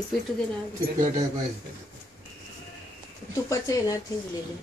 ते पेटू दे ना ते पेटाय पाहिजे. तुपाचं येणार थिंजलेले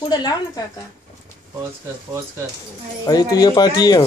पुढं लाव ना काका. पॉज कर पॉज कर. आई तू ये पाठी ये.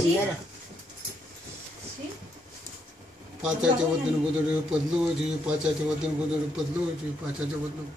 पाचाच्या वतीने गोदडी पदलू व्हायची पाचाच्या वतीने गोदडी पदलू व्हायची पाचाच्या वतीने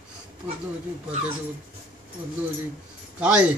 पदलू व्हायची पाचाच्या पदलू व्हायची काय? आहे?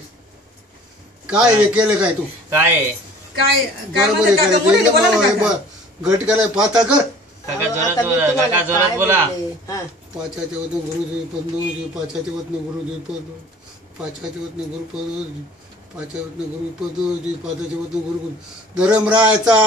काय हे केलं काय तू? काय? आहे? काय काय बरोबर म्हणते आहे काका? काय? मोठ्याने बोला ना एकदम काका. ब- घट केलाय पाता कर. काका जोरात आता मी बोला तुम्हाला काका जोरात काय बोला. बोलले? हा. पाचाच्या वतीने पाचाच्या वतीने गुरुदेव पदलू पाचाच्या वतीने गुरु वतीने पाचाच्या वतीने गुरु धर्मरायचा!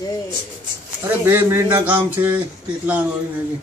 जय. अरे बे मिनिट ना काम छे तिथला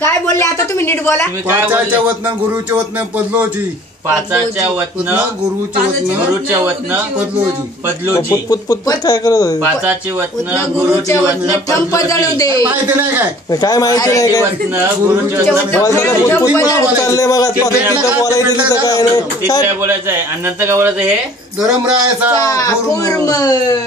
काय बोलले? आता तुम्ही नीट बोला. पाचाच्या वतन गुरुच्या वतन पदलोची पाचाच्या वतनं गुरुच्या वतन. गुरुच्या वतनं पदलोची पदलोजी. पुत पुत पुत काय करत पाचाचे वतनं गुरुची गुरुच्या वतनं वतनं ठंप जळू पदलोजी दे. माहिती नाही काय? काय माहिती नाही काय? वतनं गुरुच्या गुरुच्या वतनं बोलताना वतनं पुत पुत ठंप पुत चालले बघा ते पाठी पेटलं तिथं बोलायचं तिथं काय नाही. बोलायचं आहे. आणि नंतर काय बोलायचं हे? धरमरायाचा फुरमूर.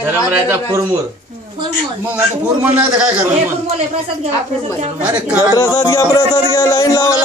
धर्मरायाचा फुरमुर. मग आता फुरमूर नाही तर काय करणार? प्रसाद घ्या प्रसाद घ्या. अरे प्रसाद घ्या काय? प्रसाद घ्या लाईन लावा.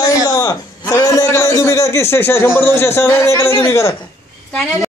तीस शंभर दोनशे सगळ्यांना एक लाईन तुम्ही करा.